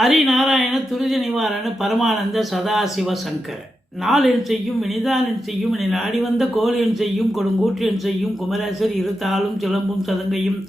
ஹரிநாராயண துரித நிவாரண பரமானந்த சதாசிவ சங்கர. நாளின் செய்யும் வினிதானன் செய்யும் என நாடி வந்த கோலென் செய்யும் கொடுங்கூற்றியன் செய்யும் குமரேசர் இருத்தாலும் சிலம்பும் சதங்கையும்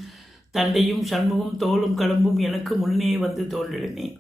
தண்டையும் சண்முகம் தோளும் கடம்பும் எனக்கு முன்னே வந்து தோன்றினேன்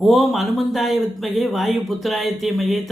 ஓம் அனுமந்தாய வித்மகே வாயு புத்திராய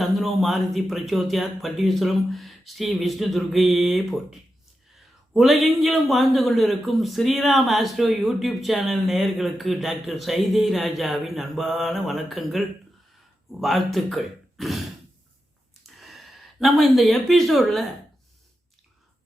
தந்தனோ மாருதி பிரச்சோத்யாத் பட்டீஸ்வரம் ஸ்ரீ விஷ்ணு துர்கையே போற்றி. உலகெங்கிலும் வாழ்ந்து கொண்டிருக்கும் ஸ்ரீராம் ஆஸ்ட்ரோ யூடியூப் சேனல் நேயர்களுக்கு டாக்டர் சைதை ராஜாவின் அன்பான வணக்கங்கள் வாழ்த்துக்கள். நம்ம இந்த எபிசோடில்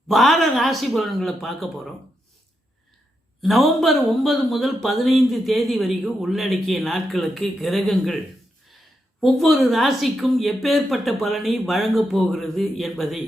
வார ராசி பலன்களை பார்க்க போகிறோம் நவம்பர் ஒன்பது முதல் பதினைந்து தேதி வரைக்கும் உள்ளடக்கிய நாட்களுக்கு கிரகங்கள் ஒவ்வொரு ராசிக்கும் எப்பேற்பட்ட பலனை வழங்கப் போகிறது என்பதை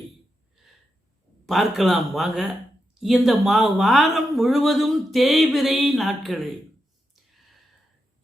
பார்க்கலாம். வாங்க இந்த மா வாரம் முழுவதும் தேய்பிரை நாட்களே.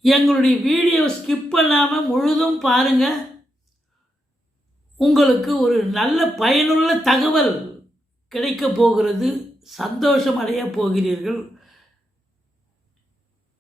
எங்களுடைய வீடியோ ஸ்கிப் பண்ணாமல் முழுதும் பாருங்கள் உங்களுக்கு ஒரு நல்ல பயனுள்ள தகவல் கிடைக்கப் போகிறது சந்தோஷம் அடைய போகிறீர்கள்.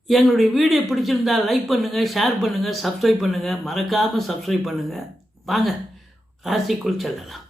எங்களுடைய வீடியோ பிடிச்சிருந்தால் லைக் பண்ணுங்கள் ஷேர் பண்ணுங்கள் சப்ஸ்கிரைப் பண்ணுங்கள் மறக்காமல் சப்ஸ்கிரைப் பண்ணுங்கள் வாங்க ராசிக்குள் செல்லலாம்.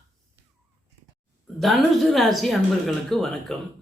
தனுசு ராசி அன்பர்களுக்கு வணக்கம்.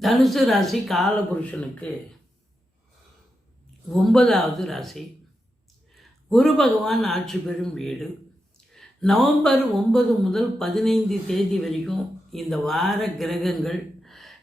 தனுசு ராசி காலபுருஷனுக்கு ஒன்பதாவது ராசி. குரு பகவான் ஆட்சி பெறும் வீடு. நவம்பர் ஒன்பது முதல் பதினைந்து தேதி வரைக்கும் இந்த வார கிரகங்கள்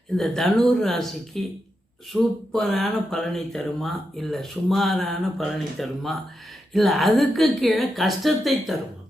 இந்த தனுர் ராசிக்கு சூப்பரான பலனை தருமா இல்லை சுமாரான பலனை தருமா இல்லை அதுக்கு கீழே கஷ்டத்தை தருமா?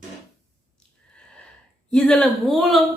இதில் மூலம்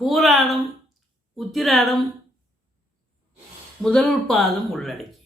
பூராடம் உத்திராடம் முதல் பாதம் உள்ளடக்கிய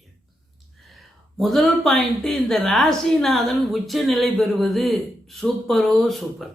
முதல் பாயிண்ட்டு இந்த ராசிநாதன் உச்ச நிலை பெறுவது சூப்பரோ சூப்பர்.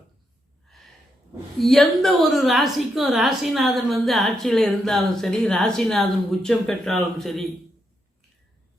எந்த ஒரு ராசிக்கும் ராசிநாதன் வந்து ஆட்சியில் இருந்தாலும் சரி ராசிநாதன் உச்சம் பெற்றாலும் சரி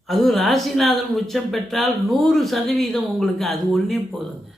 அதுவும் ராசிநாதன் உச்சம் பெற்றால் நூறு சதவீதம் உங்களுக்கு அது ஒன்றே போதுங்க.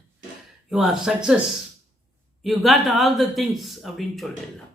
You are success you got all the things அப்படின்னு சொல்லிடலாம்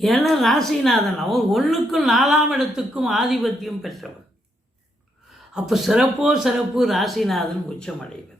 ஏன்னா ராசிநாதன் அவர் ஒன்றுக்கும் நாலாம் இடத்துக்கும் ஆதிபத்தியம் பெற்றவர் அப்போ சிறப்போ சிறப்பு ராசிநாதன் உச்சமடைவது.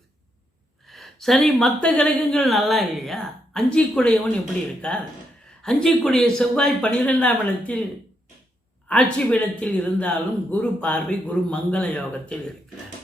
சரி மற்ற கிரகங்கள் நல்லா இல்லையா? அஞ்சிக்குடையவன் எப்படி இருக்கார்? அஞ்சிக்குடைய செவ்வாய் பனிரெண்டாம் இடத்தில் ஆட்சி பீடத்தில் இருந்தாலும் குரு பார்வை குரு மங்கள யோகத்தில் இருக்கிறார்.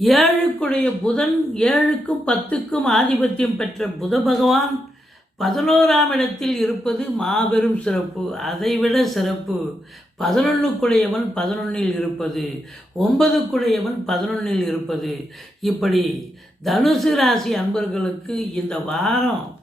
ஏழுக்குடைய புதன் ஏழுக்கும் பத்துக்கும் ஆதிபத்தியம் பெற்ற புத பகவான் பதினோராம் இடத்தில் இருப்பது மாபெரும் சிறப்பு. அதைவிட சிறப்பு. பதினொன்றுக்குடையவன் பதினொன்னில் இருப்பது. ஒன்பதுக்குடையவன் பதினொன்னில் இருப்பது. இப்படி தனுசு ராசி அன்பர்களுக்கு இந்த வாரம்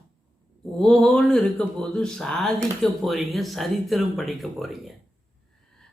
ஓஹோன்னு இருக்க போது சாதிக்க போகிறீங்க சரித்திரம் படிக்க போகிறீங்க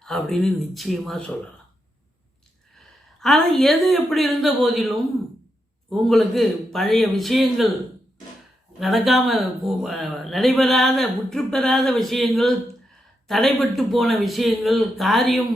அப்படின்னு நிச்சயமாக சொல்லலாம். ஆனால் எது எப்படி இருந்த போதிலும் உங்களுக்கு பழைய விஷயங்கள் நடக்காமல் நடைபெறாத முற்றுப்பெறாத விஷயங்கள் தடைபட்டு போன விஷயங்கள் காரியம்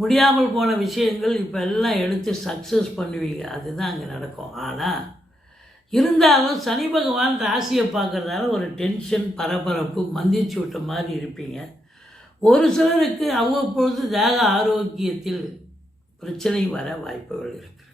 முடியாமல் போன விஷயங்கள் இப்போ எல்லாம் எடுத்து சக்ஸஸ் பண்ணுவீங்க. அதுதான் அங்கே நடக்கும். ஆனால் இருந்தாலும் சனி பகவான் ராசியை பார்க்குறதால ஒரு டென்ஷன் பரபரப்பு மந்திச்சு விட்ட மாதிரி இருப்பீங்க. ஒரு சிலருக்கு அவ்வப்பொழுது தேக ஆரோக்கியத்தில் பிரச்சனை வர வாய்ப்புகள் இருக்கு.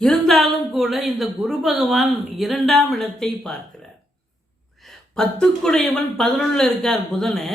இருந்தாலும் கூட இந்த குரு பகவான் இரண்டாம் இடத்தை பார்க்கிறார். பத்துக்குடையவன் பதினொன்றில் இருக்கார் புதனை.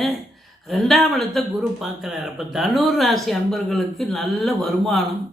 ரெண்டாம் இடத்தை குரு பார்க்குறார். அப்போ தனுர் ராசி அன்பர்களுக்கு நல்ல வருமானம்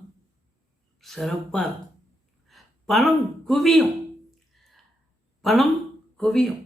சிறப்பாக இருக்கும். பணம் குவியும். பணம் குவியும்.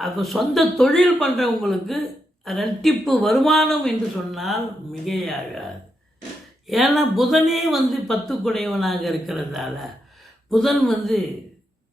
அப்போ சொந்த தொழில் பண்ணுறவங்களுக்கு ரெட்டிப்பு வருமானம் என்று சொன்னால் மிகையாகாது. ஏன்னா புதனே வந்து பத்து குடையவனாக இருக்கிறதால புதன் வந்து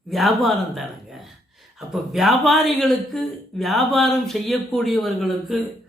வியாபாரம் தானுங்க. அப்போ வியாபாரிகளுக்கு வியாபாரம் செய்யக்கூடியவர்களுக்கு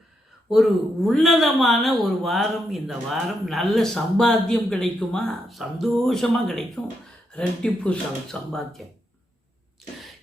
ஒரு உன்னதமான ஒரு வாரம் இந்த வாரம் நல்ல சம்பாத்தியம் கிடைக்குமா? சந்தோஷமாக கிடைக்கும். ரெட்டிப்பு சம்பாத்தியம்.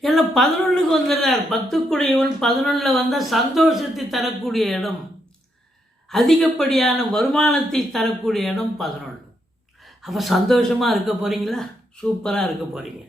ஏன்னா பதினொன்றுக்கு வந்துடுறார். பத்துக்குடையவன் பதினொன்றில் வந்தால் சந்தோஷத்தை தரக்கூடிய இடம். அதிகப்படியான வருமானத்தை தரக்கூடிய இடம் பதினொன்று. அப்போ சந்தோஷமாக இருக்க போகிறீங்களா சூப்பராக இருக்க போகிறீங்க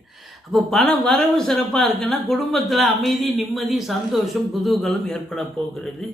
அப்போ பண வரவு சிறப்பாக இருக்குன்னா குடும்பத்தில் அமைதி நிம்மதி சந்தோஷம் குதூகலம் ஏற்பட போகிறது.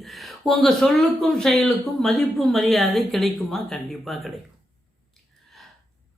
உங்கள் சொல்லுக்கும் செயலுக்கும் மதிப்பு மரியாதை கிடைக்குமா? கண்டிப்பாக கிடைக்கும்.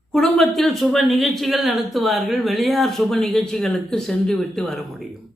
குடும்பத்தில் சுப நிகழ்ச்சிகள் நடத்துவார்கள். வெளியார் சுப நிகழ்ச்சிகளுக்கு சென்று விட்டு வர முடியும்.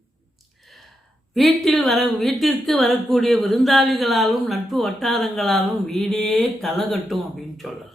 வீட்டில் வர வீட்டிற்கு வரக்கூடிய விருந்தாளிகளாலும் நட்பு வட்டாரங்களாலும் வீடே கலகட்டும் அப்படின்னு சொல்லலாம்.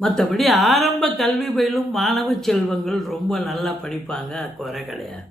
மற்றபடி ஆரம்ப கல்வி பயிலும் மாணவ செல்வங்கள் ரொம்ப நல்லா படிப்பாங்க குறை கிடையாது.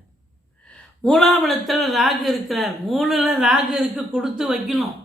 மூணாம் இடத்துல ராகு இருக்கிறார். மூணில் ராகு இருக்கு கொடுத்து வைக்கணும்.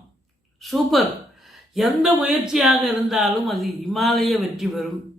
சூப்பர். எந்த முயற்சியாக இருந்தாலும் அது இமாலய வெற்றி பெறும்.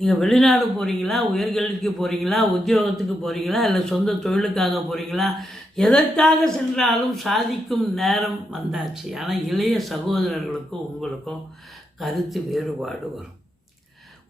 நீங்கள் வெளிநாடு போகிறீங்களா உயர்கல்விக்கு போகிறீங்களா உத்தியோகத்துக்கு போகிறீங்களா இல்லை சொந்த தொழிலுக்காக போகிறீங்களா எதற்காக சென்றாலும் சாதிக்கும் நேரம் வந்தாச்சு. ஆனால் இளைய சகோதரர்களுக்கும் உங்களுக்கும் கருத்து வேறுபாடு வரும்.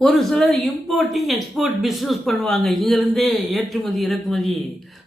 ஒரு சிலர் இம்போர்ட்டிங் எக்ஸ்போர்ட் பிஸ்னஸ் பண்ணுவாங்க. இங்கேருந்தே ஏற்றுமதி இறக்குமதி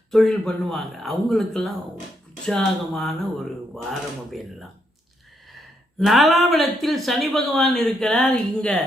தொழில் பண்ணுவாங்க. அவங்களுக்கெல்லாம் உற்சாகமான ஒரு வாரம் அப்படின்லாம் நாலாம் இடத்தில் சனி பகவான் இருக்கிறார். இங்கே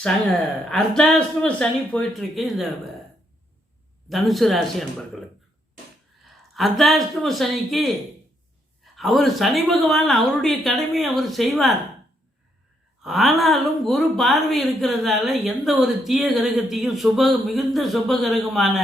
ச அர்த்தாசிரம சனி போயிட்டுருக்கு இந்த தனுசு ராசி அன்பர்களுக்கு. அர்த்தாசிரம சனிக்கு அவர் சனி பகவான் அவருடைய கடமையை அவர் செய்வார். ஆனாலும் குரு பார்வை இருக்கிறதால எந்த ஒரு தீய கிரகத்தையும் சுப மிகுந்த சுப கிரகமான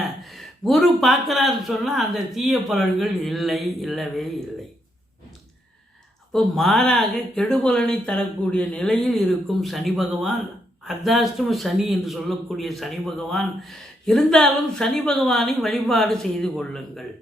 குரு பார்க்குறாரு சொன்னால் அந்த தீய பலன்கள் இல்லை இல்லவே இல்லை. அப்போ மாறாக கெடுபலனை தரக்கூடிய நிலையில் இருக்கும் சனி பகவான் அர்த்தாஷ்டம சனி என்று சொல்லக்கூடிய சனி பகவான் இருந்தாலும் சனி பகவானை வழிபாடு செய்து கொள்ளுங்கள்.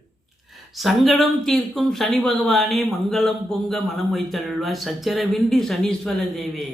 சங்கடம் தீர்க்கும் சனி பகவானே மங்களம் பொங்க மனம் வைத்தருள்வாய் சச்சரவின்றி சனீஸ்வர தேவே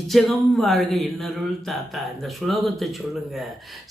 இச்சகம் வாழ்க இன்னருள் தாத்தா. இந்த சுலோகத்தை சொல்லுங்க.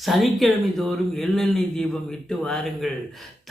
சனிக்கிழமை தோறும் எள்ளெண்ணெய் தீபம் இட்டு வாருங்கள்.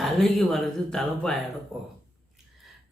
தலைக்கு வர்றது தலைப்பாக போகும்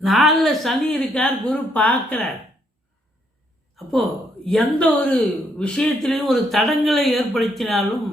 நாளில் சனி இருக்கார் குரு பார்க்குறார். அப்போது எந்த ஒரு விஷயத்திலையும் ஒரு தடங்களை ஏற்படுத்தினாலும்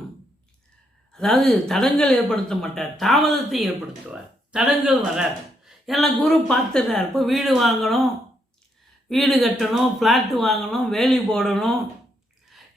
அதாவது தடங்கள் ஏற்படுத்த மாட்டார் தாமதத்தை ஏற்படுத்துவார். தடங்கள் வராது. ஏன்னா குரு பார்த்துடுறார் இப்போ வீடு வாங்கணும் வீடு கட்டணும் ஃப்ளாட்டு வாங்கணும் வேலி போடணும்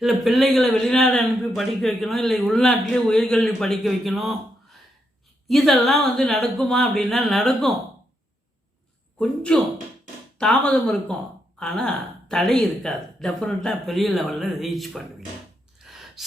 இல்லை பிள்ளைகளை வெளிநாடு அனுப்பி படிக்க வைக்கணும் இல்லை உள்நாட்டிலே உயிர்கல்வி படிக்க வைக்கணும். இதெல்லாம் வந்து நடக்குமா அப்படின்னா நடக்கும். கொஞ்சம் தாமதம் இருக்கும். ஆனால் தடை இருக்காது. டெஃபினட்டாக பெரிய லெவலில் ரீச் பண்ணுவீங்க.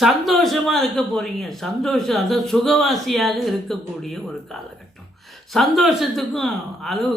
சந்தோஷமாக இருக்க போகிறீங்க சந்தோஷம் அதாவது சுகவாசியாக இருக்கக்கூடிய ஒரு காலகட்டம். சந்தோஷத்துக்கும் அளவு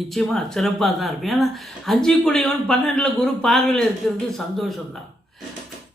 நிச்சயமாக சிறப்பாக தான் இருப்பேன் ஏன்னா அஞ்சு குடையவன் பன்னெண்டில் குரு பார்வையில் இருக்கிறது சந்தோஷம்தான்.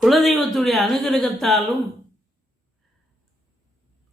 குலதெய்வத்துடைய அனுகிரகத்தாலும்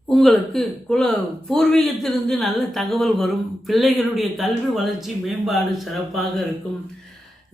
உங்களுக்கு குல பூர்வீகத்திலிருந்து நல்ல தகவல் வரும். பிள்ளைகளுடைய கல்வி வளர்ச்சி மேம்பாடு சிறப்பாக இருக்கும்.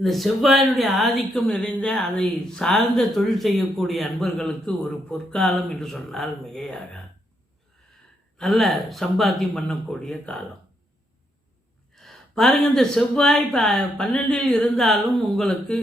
இந்த செவ்வாயினுடைய ஆதிக்கம் நிறைந்த அதை சார்ந்த தொழில் செய்யக்கூடிய அன்பர்களுக்கு ஒரு பொற்காலம் என்று சொன்னால் மிகையாகாது. நல்ல சம்பாத்தியம் பண்ணக்கூடிய காலம். பாருங்கள் இந்த செவ்வாய் ப பன்னெண்டில் இருந்தாலும் உங்களுக்கு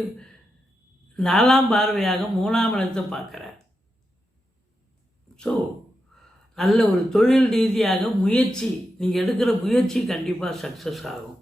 நாலாம் பார்வையாக மூணாம் இடத்தை பார்க்குறார். ஸோ நல்ல ஒரு தொழில் ரீதியாக முயற்சி நீங்கள் எடுக்கிற முயற்சி கண்டிப்பாக சக்ஸஸ் ஆகும்.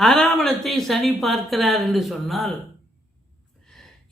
ஆறாம் சனி பார்க்கிறார் என்று சொன்னால்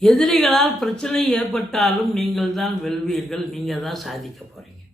எதிரிகளால் பிரச்சனை ஏற்பட்டாலும் நீங்கள் தான் வெல்வீர்கள் நீங்கள் தான் சாதிக்க போகிறீங்க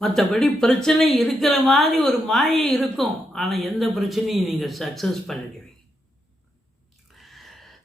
மற்றபடி பிரச்சனை இருக்கிற மாதிரி ஒரு மாயை இருக்கும் ஆனால் எந்த பிரச்சனையும் நீங்கள் சக்ஸஸ் பண்ணிடுவீங்க.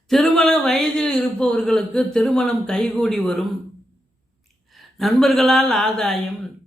திருமண வயதில் இருப்பவர்களுக்கு திருமணம் கைகூடி வரும். நண்பர்களால் ஆதாயம்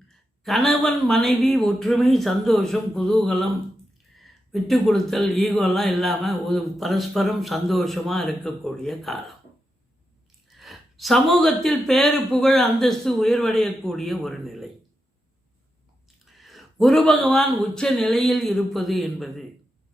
கணவன் மனைவி ஒற்றுமை சந்தோஷம் குதூகலம் விட்டு கொடுத்தல் ஈகோலாம் இல்லாமல் ஒரு பரஸ்பரம் சந்தோஷமாக இருக்கக்கூடிய காலம். சமூகத்தில் பேரு புகழ் அந்தஸ்து உயர்வடையக்கூடிய ஒரு நிலை. குரு பகவான் உச்ச நிலையில் இருப்பது என்பது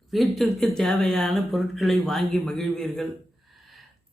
வீட்டிற்கு தேவையான பொருட்களை வாங்கி மகிழ்வீர்கள்.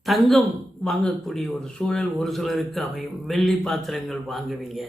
தங்கம் வாங்கக்கூடிய ஒரு சூழல் ஒரு சிலருக்கு அமையும். வெள்ளி பாத்திரங்கள் வாங்குவீங்க.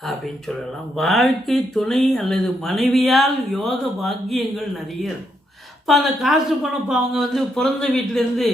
அப்படின்னு சொல்லலாம். வாழ்க்கை துணை அல்லது மனைவியால் யோக பாக்கியங்கள் நிறைய இருக்கும். இப்போ அந்த காசு பணம் இப்போ அவங்க வந்து பிறந்த வீட்டிலேருந்து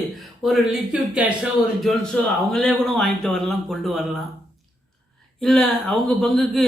ஒரு லிக்விட் கேஷோ ஒரு ஜுவல்ஸோ அவங்களே கூட வாங்கிட்டு வரலாம் கொண்டு வரலாம். இல்லை அவங்க பங்குக்கு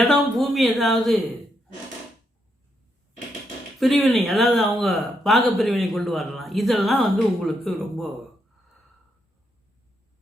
இடம் பூமி ஏதாவது பிரிவினை அதாவது அவங்க பாக பிரிவினை கொண்டு வரலாம். இதெல்லாம் வந்து உங்களுக்கு ரொம்ப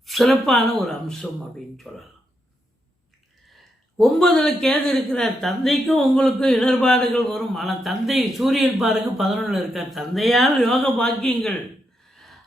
சிறப்பான ஒரு அம்சம் அப்படின்னு சொல்லலாம். ஒன்பதில் கேது இருக்கிறார். தந்தைக்கும் உங்களுக்கும் இடர்பாடுகள் வரும். ஆனால் தந்தை சூரியன் பாருங்க பதினொன்றில் இருக்கார். தந்தையால் யோக பாக்கியங்கள்.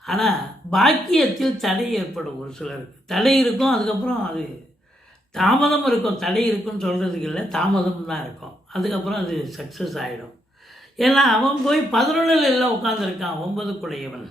ஆனால் பாக்கியத்தில் தடை ஏற்படும் ஒரு சிலருக்கு. தடை இருக்கும் அதுக்கப்புறம் அது தாமதம் இருக்கும். தடை இருக்குன்னு சொல்கிறதுக்கு இல்லை தாமதம் தான் இருக்கும். அதுக்கப்புறம் அது சக்ஸஸ் ஆகிடும் ஏன்னா அவன் போய் பதினொன்றில் எல்லாம் உட்காந்துருக்கான் ஒன்பதுக்குடையவன்.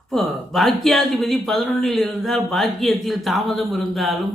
அப்போது பாக்கியாதிபதி பதினொன்றில் இருந்தால் பாக்கியத்தில் தாமதம் இருந்தாலும்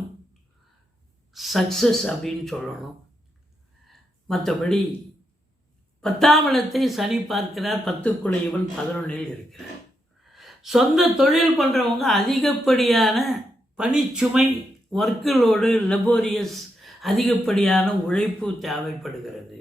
சக்ஸஸ் அப்படின்னு சொல்லணும். மற்றபடி பத்தாம் இடத்தை சனி பார்க்கிறார் பத்துக்குடையவன் பதினொன்றில் இருக்கிறார். சொந்த தொழில் பண்ணுறவங்க அதிகப்படியான பணிச்சுமை ஒர்க்குலோடு லெபோரியஸ் அதிகப்படியான உழைப்பு தேவைப்படுகிறது.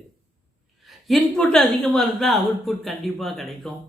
இன்புட் அதிகமாக இருந்தால் அவுட்புட் கண்டிப்பாக கிடைக்கும்.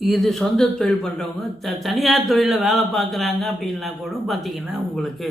இது சொந்த தொழில் பண்ணுறவங்க த தனியார் தொழிலில் வேலை பார்க்குறாங்க அப்படின்னா கூட பார்த்திங்கன்னா உங்களுக்கு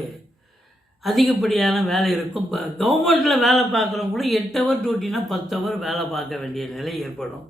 அதிகப்படியான வேலை இருக்கும். இப்போ கவர்மெண்ட்டில் வேலை பார்க்குறவங்க கூட எட்டு ஹவர் டியூட்டினா பத்து ஹவர் வேலை பார்க்க வேண்டிய நிலை ஏற்படும்.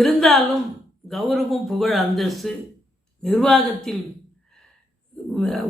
இருந்தாலும் கௌரவம் புகழ் அந்தஸ்து நிர்வாகத்தில்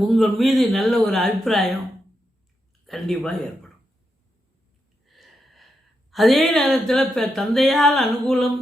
உங்கள் மீது நல்ல ஒரு அபிப்பிராயம் கண்டிப்பாக ஏற்படும். அதே நேரத்தில் இப்போ தந்தையால் அனுகூலம்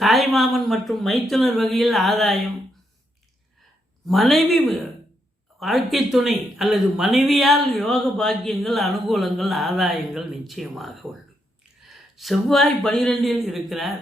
தாய்மாமன் மற்றும் மைத்துனர் வகையில் ஆதாயம் மனைவி வாழ்க்கை துணை அல்லது மனைவியால் யோக பாக்கியங்கள் அனுகூலங்கள் ஆதாயங்கள் நிச்சயமாக உண்டு. செவ்வாய் பனிரெண்டில் இருக்கிறார்.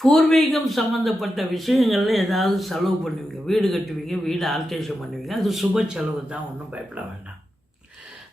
பூர்வீகம் சம்மந்தப்பட்ட விஷயங்களில் ஏதாவது செலவு பண்ணுவீங்க. வீடு கட்டுவீங்க வீடு ஆல்ட்ரேஷன் பண்ணுவீங்க. அது சுப செலவு தான் ஒன்றும் பயப்பட வேண்டாம்.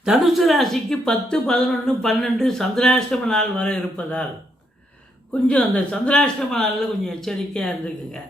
தனுசு ராசிக்கு பத்து பதினொன்று பன்னெண்டு சந்திராஷ்டம நாள் வர இருப்பதால் கொஞ்சம் அந்த சந்திராஷ்டம நாளில் கொஞ்சம் எச்சரிக்கையாக இருந்துக்குங்க.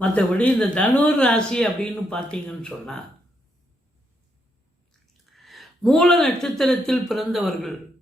மற்றபடி இந்த தனுர் ராசி அப்படின்னு பார்த்தீங்கன்னு சொன்னால் மூல நட்சத்திரத்தில் பிறந்தவர்கள்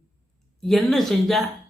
என்ன செஞ்சால்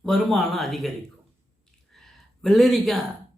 வருமானம் அதிகரிக்கும்? வெள்ளரிக்காய்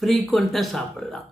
ஃப்ரீக்வெண்ட்டாக சாப்பிட்லாம்.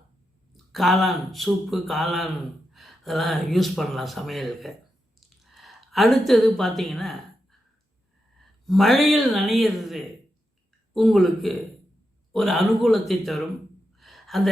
காளான் சூப்பு காளான் அதெல்லாம் யூஸ் பண்ணலாம் சமையலுக்கு. அடுத்தது பார்த்திங்கன்னா மழையில் நனையிறது உங்களுக்கு ஒரு அனுகூலத்தை தரும். அந்த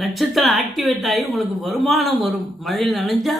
நட்சத்திரம் ஆக்டிவேட் ஆகி உங்களுக்கு வருமானம் வரும். மழையில் நனைஞ்சா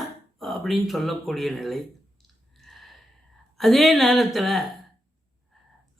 அப்படின்னு சொல்லக்கூடிய நிலை. அதே நேரத்தில்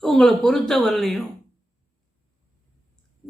உங்களை பொறுத்தவரையிலையும்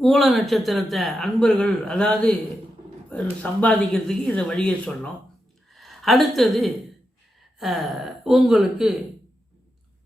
மூல நட்சத்திரத்தை அன்பர்கள் அதாவது சம்பாதிக்கிறதுக்கு இதை வழியை சொன்னோம். அடுத்தது உங்களுக்கு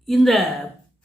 இந்த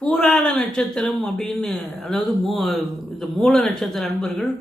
பூராள நட்சத்திரம் அப்படின்னு அதாவது மூ இந்த மூல நட்சத்திர அன்பர்கள்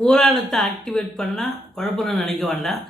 பூராடத்தை ஆக்டிவேட் பண்ணால் குழப்பம்னு நினைக்க வேண்டாம்.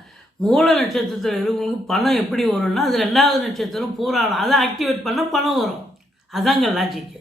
மூல நட்சத்திரத்தில் இருக்கிறவங்களுக்கு பணம் எப்படி வரும்னா அது ரெண்டாவது நட்சத்திரம் பூராடம் அதை ஆக்டிவேட் பண்ணால் பணம் வரும். அதாங்க லாஜிக்கு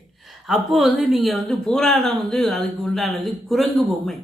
அப்போது வந்து நீங்கள் வந்து பூராடம் வந்து அதுக்கு உண்டானது குரங்கு பொம்மை.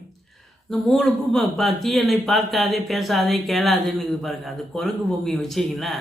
இந்த மூணு பொம்மை பா தீயனை பார்க்காதே பேசாதே கேளாதேன்னு பாருங்கள் அது குரங்கு பொம்மையை வச்சிங்கன்னா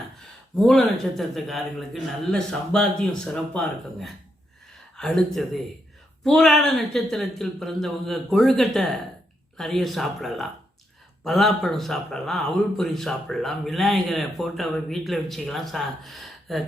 மூல நட்சத்திரத்துக்காரங்களுக்கு நல்ல சம்பாத்தியம் சிறப்பாக இருக்குங்க. அடுத்தது பூராட நட்சத்திரத்தில் பிறந்தவங்க கொழுக்கட்டை நிறைய சாப்பிடலாம். பலாப்பழம் சாப்பிடலாம் அவுள் பொறி சாப்பிடலாம் விநாயகரை ஃபோட்டோவை வீட்டில் வச்சுக்கலாம் சா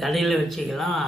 கடையில் வச்சுக்கலாம்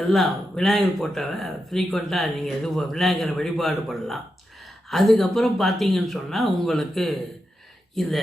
எல்லாம் விநாயகர் ஃபோட்டோவை ஃப்ரீக்வெண்ட்டாக நீங்கள் இது விநாயகரை வழிபாடு பண்ணலாம். அதுக்கப்புறம் பார்த்தீங்கன்னு சொன்னால் உங்களுக்கு இந்த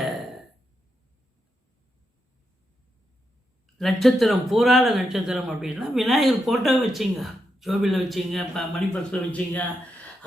நட்சத்திரம் பூராட நட்சத்திரம் அப்படின்னா விநாயகர் ஃபோட்டோ வச்சிங்க. ஜோபியில் வச்சிங்க ப மணிப்பரத்தில் வச்சிங்க.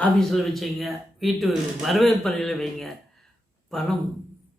ஆஃபீஸில் வச்சுங்க வீட்டு வரவேற்பறையில் வைங்க. பணம்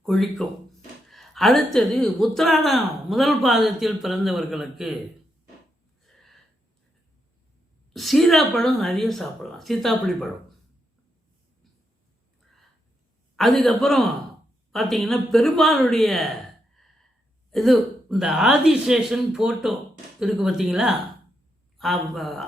கொழிக்கும். அடுத்தது உத்திராடம் முதல் பாதத்தில் பிறந்தவர்களுக்கு சீதாப்பழம் பழம் நிறைய சாப்பிடலாம். சீத்தாப்பழி பழம். அதுக்கப்புறம் பார்த்தீங்கன்னா பெருமாளுடைய இது இந்த ஆதிசேஷன் ஃபோட்டோ இருக்குது பார்த்தீங்களா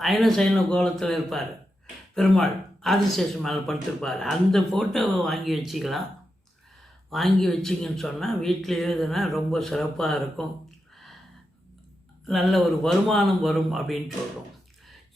அயனசயன கோலத்தில் இருப்பார் பெருமாள். ஆதிசேஷன் மேலே படுத்திருப்பார் அந்த ஃபோட்டோவை வாங்கி வச்சுக்கலாம். வாங்கி வச்சிங்கன்னு சொன்னால் வீட்டில் எழுதுனா ரொம்ப சிறப்பாக இருக்கும். நல்ல ஒரு வருமானம் வரும் அப்படின்னு சொல்கிறோம்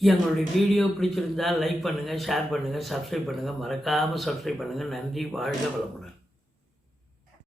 எங்களுடைய வீடியோ பிடிச்சிருந்தால் லைக் பண்ணுங்கள் ஷேர் பண்ணுங்கள் சப்ஸ்கிரைப் பண்ணுங்கள் மறக்காமல் சப்ஸ்கிரைப் பண்ணுங்கள் நன்றி வாழ்க வளமுடன்.